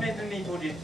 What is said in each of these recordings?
медленней будет.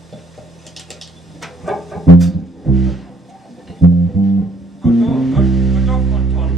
Готов, го- готов, Антон?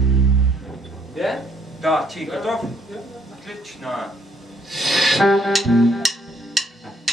Да? Да, ты готов? Отлично.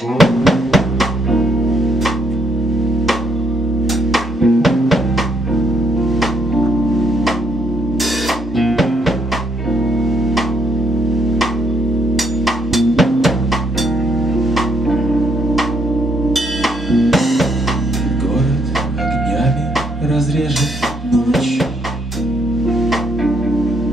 Город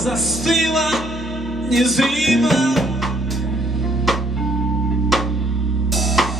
Снова застыло незримо.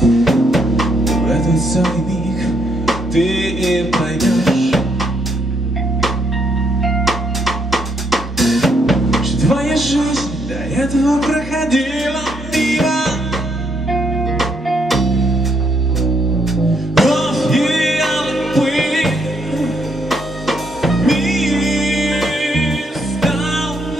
В этот самый миг ты и поймешь Что твоя жизнь до этого проходила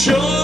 sure.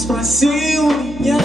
Ответа, спроси у меня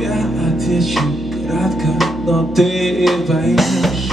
Я отвечу кратко, но ты поймешь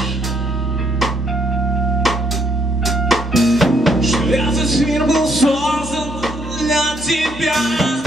Что этот мир был создан для тебя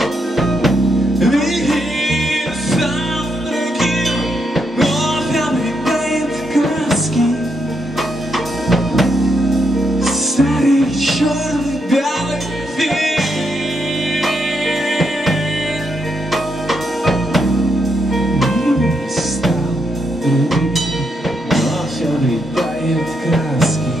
улетает краски.